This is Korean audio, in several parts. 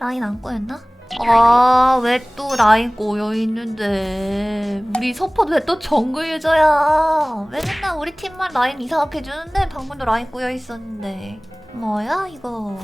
라인 안 꼬였나? 아, 왜 또 라인 꼬여 있는데? 우리 서포트 왜또 정글 유저야? 왜 맨날 우리 팀만 라인 이상하게 해주는데 방금도 라인 꼬여 있었는데. 뭐야 이거?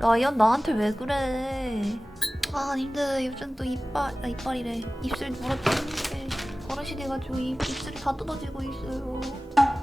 라이언 나한테 왜 그래? 아, 님들 요즘 또 이빨, 아, 이빨이래. 입술 물어뜯는데 어르신 돼가지고 입, 입술이 다 뜯어지고 있어요.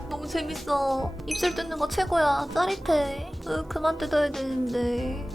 너무 재밌어. 입술 뜯는 거 최고야. 짜릿해. 으, 그만 뜯어야 되는데.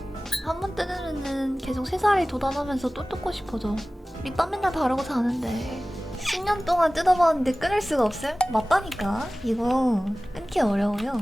한 번 뜯으면은 계속 새살이 돋아나면서 또 뜯고 싶어져. 립밤 맨날 바르고 자는데. 10년 동안 뜯어봤는데 끊을 수가 없어요? 맞다니까. 이거 끊기 어려워요.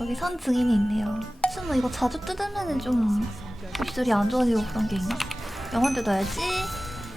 여기 선 증인이 있네요. 무슨 뭐 이거 자주 뜯으면은 좀 입술이 안 좋아지고 그런 게 있나? 영원 뜯어야지.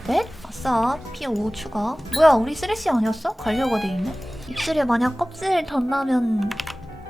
넷? 아싸. 피5 추가. 뭐야, 우리 쓰레쉬 아니었어? 관료가 돼 있네? 입술에 만약 껍질 덧나면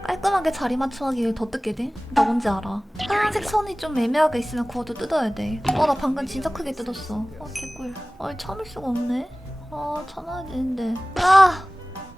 깔끔하게 자리 위해 더 뜯게 돼? 나 뭔지 알아. 파란색 선이 좀 애매하게 있으면 그것도 뜯어야 돼. 어, 나 방금 진짜 크게 뜯었어. 아, 개꿀. 아, 참을 수가 없네. 아, 참아야 되는데. 아!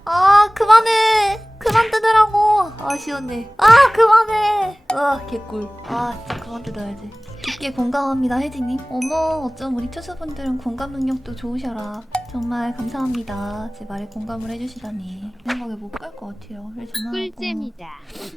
아, 그만해! 그만 뜯으라고! 아쉬웠네. 아, 그만해! 아, 개꿀. 아, 진짜 그만 뜯어야지. 깊게 공감합니다, 혜진님. 어머, 어쩜 우리 투수분들은 공감 능력도 좋으셔라. 정말 감사합니다. 제 말에 공감을 해주시다니. 생각에 못 갈 것 같아요. 그래서 전화하고. 꿀잼이다.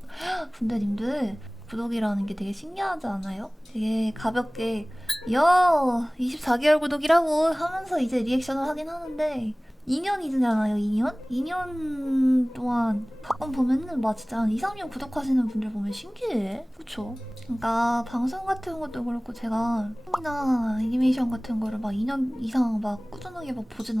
군대님들 구독이라는 게 되게 신기하지 않아요? 되게 가볍게 야 24개월 구독이라고 하면서 이제 리액션을 하긴 하는데 2년이잖아요 2년? 2년 동안 가끔 보면은 막 진짜 한 2, 3년 구독하시는 분들 보면 신기해 그쵸? 그러니까 방송 같은 것도 그렇고 제가 홈이나 애니메이션 같은 거를 막 2년 이상 막 꾸준하게 막 보진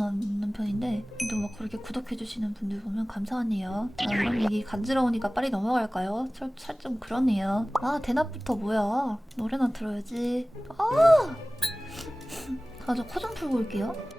않는 편인데 그래도 막 그렇게 구독해주시는 분들 보면 감사하네요 아, 이런 얘기 간지러우니까 빨리 넘어갈까요? 살, 살좀 그러네요 아 대낮부터 뭐야 노래나 들어야지 아! 아저 코 좀 풀고 올게요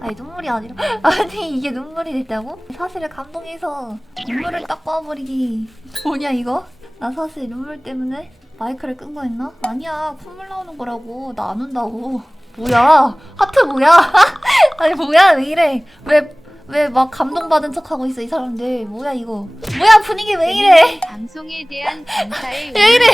아니 눈물이 아니라. 아니 이게 눈물이 됐다고? 사실 감동해서 눈물을 닦아버리기 뭐냐 이거? 나 사실 눈물 때문에 마이크를 끈 거였나? 아니야 콧물 나오는 거라고. 나 안 운다고. 뭐야? 하트 뭐야? 아니 뭐야? 왜 이래? 왜 왜 막 감동받은 척하고 있어 이 사람들? 뭐야 이거? 뭐야 분위기 왜 이래? 방송에 대한 감사의 왜 이래?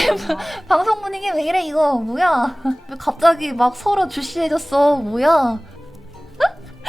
방송 분위기 왜 이래 이거? 뭐야? 왜 갑자기 막 서로 주시해졌어? 뭐야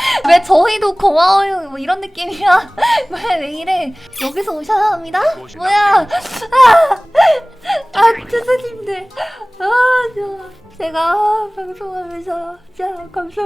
왜 저희도 고마워요? 뭐 이런 느낌이야? 왜, 왜 이래 여기서 오셔야 합니다? 뭐야? 아아 투수님들. 아저 제가 방송하면서 진짜 감사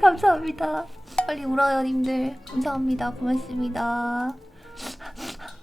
감사합니다. 빨리 울어요 님들. 감사합니다. 고맙습니다.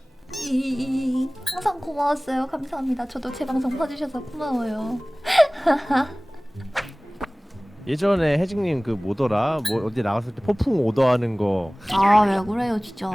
항상 고마웠어요. 감사합니다. 저도 제 방송 봐주셔서 고마워요 예전에 혜진님 그 뭐더라 뭐 어디 나갔을 때 폭풍 오더하는 거. 아 왜 그래요 진짜.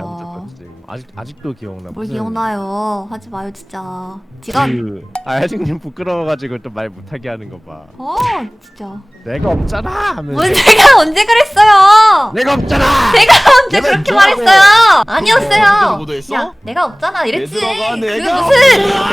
아직 아직도 기억나 뭘 무슨 기억나요? 하지 마요 진짜. 지가 그, 아 혜진님 부끄러워가지고 또 말 못하게 하는 거 봐. 어 진짜. 내가 없잖아! 하면서. 뭔 제가 언제 그랬어요? 내가 없잖아! 언제 내가 그렇게 있더라고. 말했어요? 아니었어요. 보도했어? 야 내가 없잖아. 이랬지. 그게 내가 무슨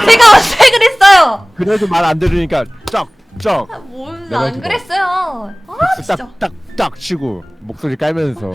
제가 언제 그랬어요? 그래도 말 안 들으니까 쩍 쩍. 아, 뭘안 내가 그랬어요. 아 진짜. 딱딱딱 치고 목소리 깔면서.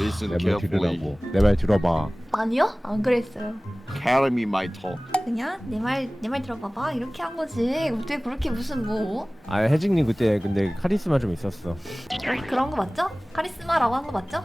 Listen 내 말 carefully. 들으라고. 내 말 들어봐. 아니요? 안 그랬어요. Carry me my talk. 그냥 내 말 내 말 들어봐봐. 이렇게 한 거지. 어떻게 그렇게 무슨 뭐. 아 혜진님 그때 근데 카리스마 좀 있었어. 그런, 그런 거 맞죠? 카리스마라고 한 거 맞죠?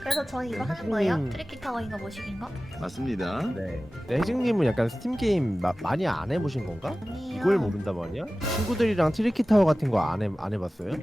그래서 저희 이거 하는 거예요? 음. 트리키 타워인가 뭐시긴가? 맞습니다. 네 근데 혜진님은 약간 스팀 게임 마, 많이 안 해보신 건가? 아니요 이걸 모른단 말이야? 친구들이랑 트리키 타워 같은 거 안 해, 안 해봤어요? 어,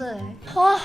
네 와,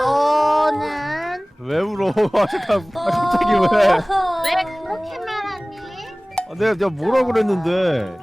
너는 왜 울어? 잠깐 아, 갑자기 왜? 왜 그렇게 말하니? 아, 내가 내가 뭐라 그랬는데?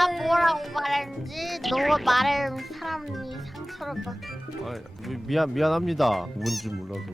너가 뭐라고 말했는지 너 말을 사람이 상처를 받. 아, 미, 미안 미안합니다. 뭔지 몰라서.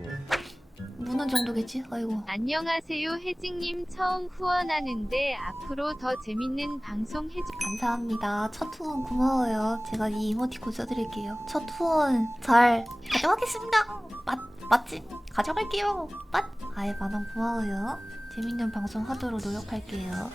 무는 정도겠지? 아이고 안녕하세요 혜진님 처음 후원하는데 앞으로 더 재밌는 방송 해주. 감사합니다 첫 후원 고마워요 제가 이 이모티콘 써드릴게요 첫 후원 잘 가져가겠습니다 맛 맛집 가져갈게요 맛 아예 만원 고마워요 재밌는 방송 하도록 노력할게요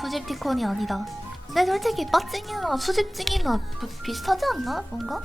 수집 티콘이 아니다 근데 솔직히 빠찡이나 수집찡이나 비- 비슷하지 않나? 뭔가?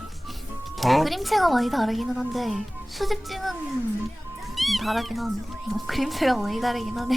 그림체가 많이 다르기는 한데 수집증은 음, 다르긴 하네. 어, 그림체가 많이 다르긴 하네.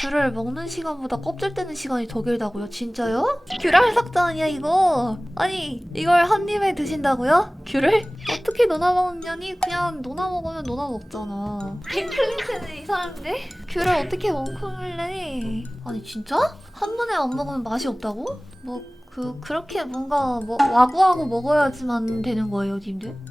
귤을 먹는 시간보다 껍질 떼는 시간이 더 길다고요? 진짜요? 귤알 삭자 아니야 이거? 아니 이걸 한 입에 드신다고요? 귤을? 어떻게 너나 먹냐니? 그냥 너나 먹으면 너나 먹잖아 뱅클린트는 이 사람들? 귤을 어떻게 먹을래? 아니 진짜? 한 번에 안 먹으면 맛이 없다고? 뭐 그 그렇게 뭔가 뭐 와구와구 먹어야지만 되는 거예요, 님들?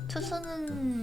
투수는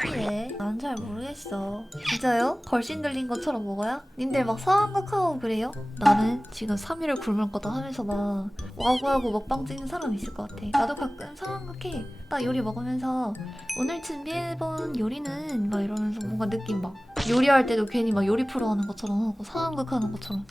신기해. 난 잘 모르겠어. 진짜요? 걸신 들린 것처럼 먹어야? 님들 막 상황극하고 그래요? 나는 지금 3일을 굶을 거다 하면서 막 와구와구 먹방 찍는 사람 있을 것 같아. 나도 가끔 상황극해. 딱 요리 먹으면서 오늘 준비해본 요리는 막 이러면서 뭔가 느낌 막 요리할 때도 괜히 막 요리 프로 하는 것처럼 하고 상황극 하는 것처럼.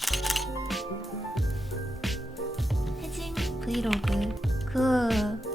해진 브이로그 그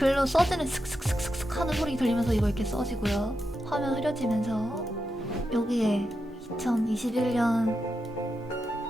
글로 써지는 슥슥슥슥슥 하는 소리 들리면서 이거 이렇게 써지고요. 화면 흐려지면서 여기에 2021년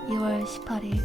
2월 18일.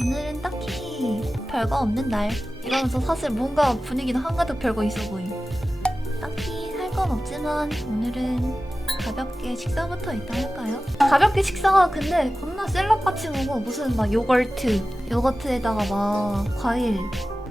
오늘은 딱히 별거 없는 날. 이러면서 사실 뭔가 분위기는 한가득 별거 있어 보임. 딱히 할 건 없지만 오늘은 가볍게 식사부터 일단 할까요? 가볍게 식사가 근데 겁나 셀럽같이 먹어. 무슨 막 요거트 요거트에다가 막 과일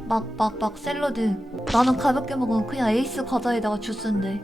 막 막 막 샐러드. 나는 가볍게 먹으면 그냥 에이스 과자에다가 주스인데.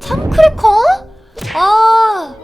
참크래커? 아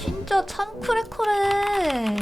진짜 참크래커래.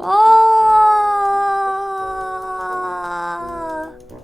아.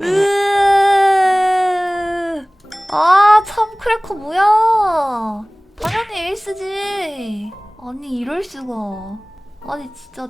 으. 아 참크래커 뭐야? 당연히 에이스지. 아니 이럴 수가. 아니 진짜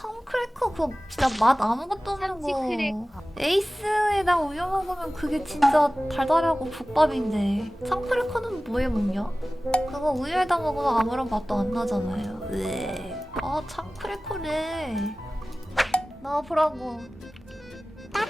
참크래커 그거 진짜 맛 아무것도 없는 거. 에이스에다가 우유 먹으면 그게 진짜 달달하고 국밥인데 참크래커는 뭐에 먹냐? 그거 우유에다 먹으면 아무런 맛도 안 나잖아요 으에. 아 참크래커네 나와보라고 아!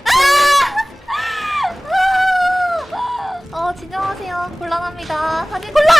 어 진정하세요 곤란합니다 사진 곤란!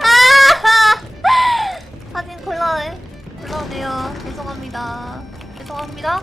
아! 곤란해요 죄송합니다. 죄송합니다.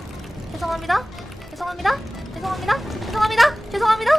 죄송합니다. 죄송합니다. 죄송합니다. 죄송합니다. 죄송합니다.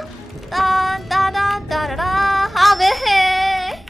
딴따다따라라. 아 왜?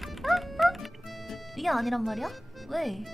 이게 아니란 말이야? 왜?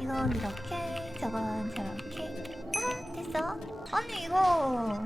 이건 이렇게 저건 저렇게. 아 됐어. 아니 이거.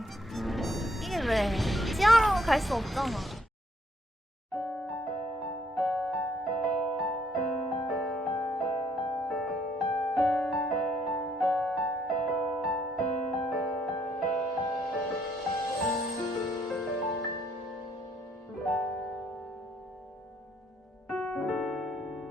이게 왜? 지하로 갈 수 없잖아